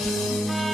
Música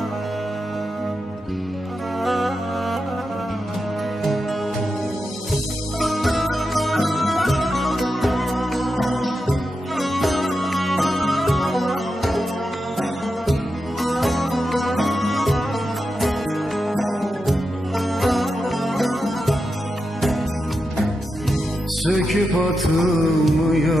Söküp atılmıyor.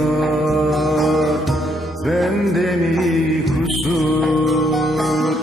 Bende mi kusur?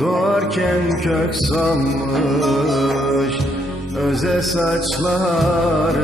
Doğarken kök salmış Öze saçların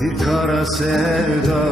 Bir kara sevda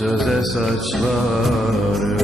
söze saçları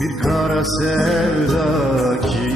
Bir kara sevda ki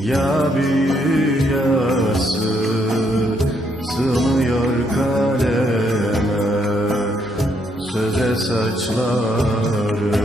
ya büyü yası Sığmıyor kaleme. Söze saçları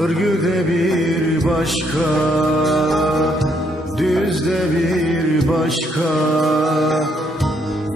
Örgüde bir başka, düzde bir başka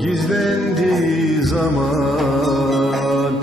Gizlendiği zaman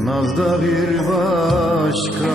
nazda bir başka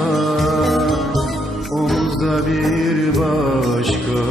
Omuzda bir başka,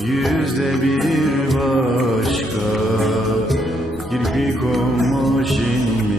yüzde bir başka. Kirpik olmuş inmiş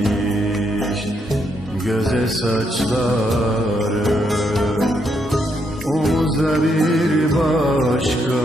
göze saçları Omuzda bir başka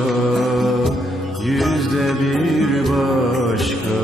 Yüzde bir başka.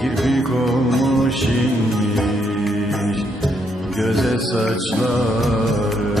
Kirpik olmuş inmiş Göze saçları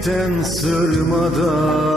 İpekten sırmadan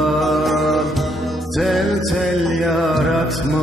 tel tel yaratmış.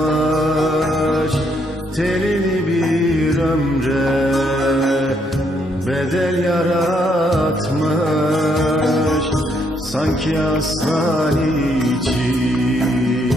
Telini bir ömre bedel yaratmış. Sanki aslan için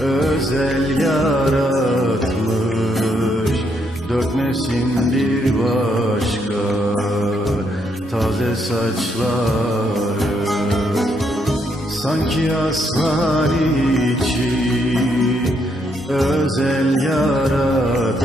özel yaratmış. Dört mevsim bir başka taze saçları Sanki aslan için özel yaratmış.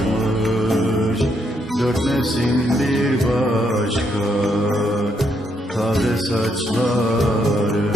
Dört mevsim bir başka taze saçları.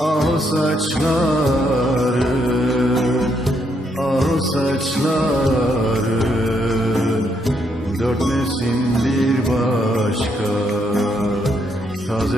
Ah saçları, ah saçları. Dört mevsim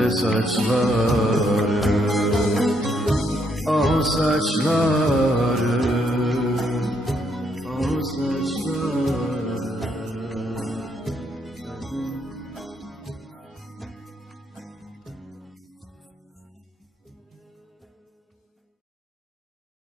taze saçları Ah saçları